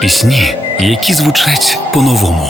Пісні, які звучать по-новому,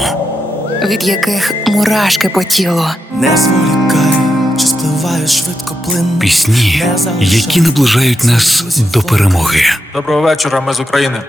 від яких мурашки по тілу. Не зволікай, чи спливає швидко плин. Пісні, які наближають нас до перемоги. Доброго вечора, ми з України.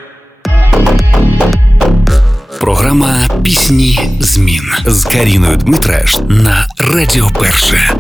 Програма Пісні змін з Каріною Дмитраш на Радіо Перше.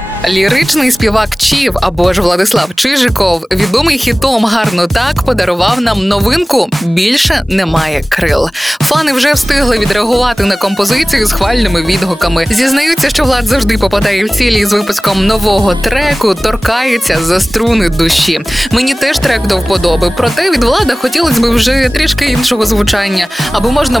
Ліричний співак Чів або ж Владислав Чижиков, відомий хітом гарно так подарував нам новинку Більше немає крил. Фани вже встигли відреагувати на композицію з хвальними відгуками. Зізнаються, що влад завжди попадає в цілі з випуском нового треку, торкається за струни душі. Мені теж трек до вподоби, проте від влада хотілося б вже трішки іншого звучання, аби можна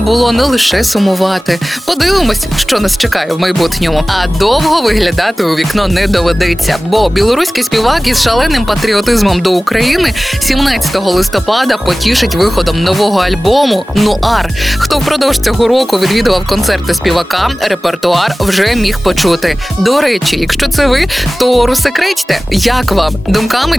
було не лише сумувати. Подивимось, що нас чекає в майбутньому. А довго виглядати у вікно не доведеться, бо білоруський співак із шаленим патріотизмом до України 17 листопада потішить виходом нового альбому Нуар. Хто впродовж цього року відвідував концерти співака, репертуар вже міг почути. До речі, якщо це ви, то розсекретьте, як вам думками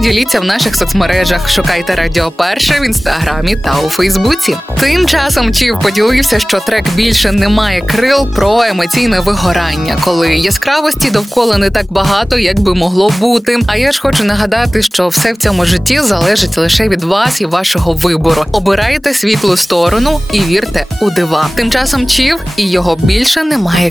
діліться в наших соцмережах. Шукайте Радіо Перше в інстаграмі та у Фейсбуці. Тим часом Чів поділився, що трек більше не має крил про емоційне вигорання, коли яскравості довкола не так багато, як би могло бути. А я ж хочу нагадати, що все в цьому житті залежить лише від вас і вашого вибору. Обирайте світлу сторону і вірте у дива. Тим часом Чів і його більше немає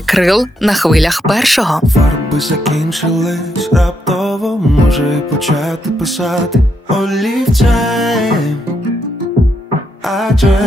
крил на хвилях першого. Фарби закінчились раптово, може почати писати олівцем. Адже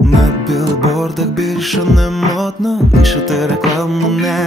на білбордах більше не модно Вішати рекламу недосяжних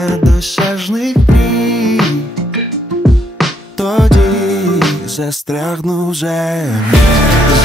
застрягну вже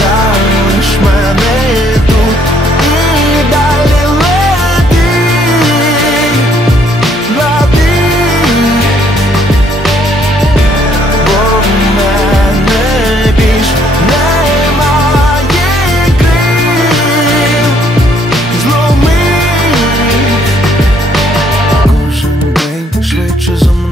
Залиш мене